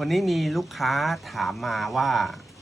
วันนี้มีลูกค้าถามมาว่า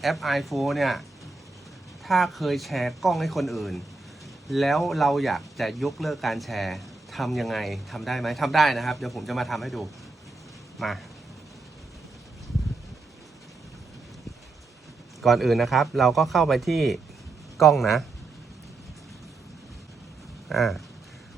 แอป iPhone เนี่ย ถ้าเคยแชร์กล้องให้คนอื่น แล้วเราอยากจะยกเลิกการแชร์ทำยังไงทำได้ไหมทำได้นะครับ เดี๋ยวผมจะมาทำให้ดูมา ก่อนอื่นนะครับ เราก็เข้าไปที่กล้องนะอ่า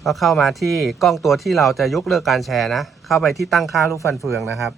ก็เข้ามาที่กล้องตัวที่เราจะยกเลิกการแชร์นะ เข้าไปที่ตั้งค่าลูกฟันเฟืองนะครับ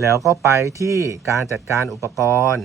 แล้วก็ไปที่การจัดการอุปกรณ์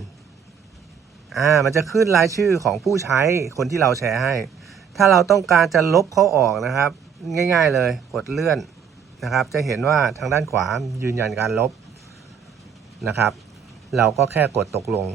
อ่า มันจะขึ้นรายชื่อของผู้ใช้คนที่เราแชร์ให้ ถ้าเราต้องการจะลบเขาออกนะครับ ง่ายๆเลยกดเลื่อนนะครับ จะเห็นว่าทางด้านขวายืนยันการลบนะครับ เราก็แค่กดตกลง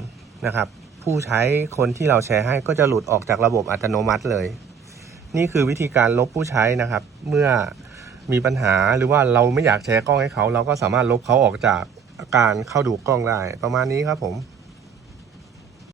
นะครับ ผู้ใช้คนที่เราแชร์ให้ก็จะหลุดออกจากระบบอัตโนมัติเลย นี่คือวิธีการลบผู้ใช้นะครับ เมื่อมีปัญหาหรือว่าเราไม่อยากแชร์กล้องให้เขา เราก็สามารถลบเขาออกจาก การเข้าดูกล้องได้ประมาณนี้ครับผม